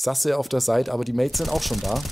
Sasse auf der Seite, aber die Mates sind auch schon da.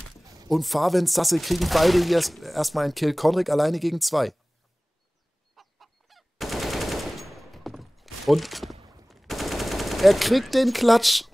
Und Faven, Sasse kriegen beide hier erstmal einen Kill. Konrik alleine gegen zwei. Und er kriegt den Klatsch.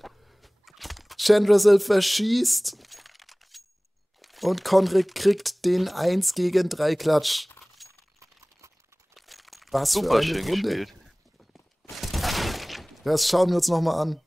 Chandrasil verschießt. Und Konrik kriegt den 1 gegen 3 Klatsch. Was Super für eine schön Runde. gespielt. Das schauen wir uns nochmal an.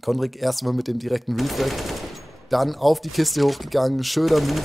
Konrik erstmal mit dem direkten Refract. Dann auf die Kiste hochgegangen. Schöner Move.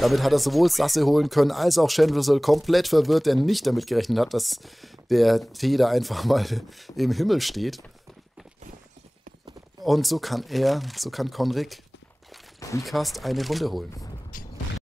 Damit hat er sowohl Sasse holen können, als auch Shendrisel komplett verwirrt, der nicht damit gerechnet hat, dass der Tee da einfach mal im Himmel steht. Und so kann er, so kann Konrik Recast eine Runde holen.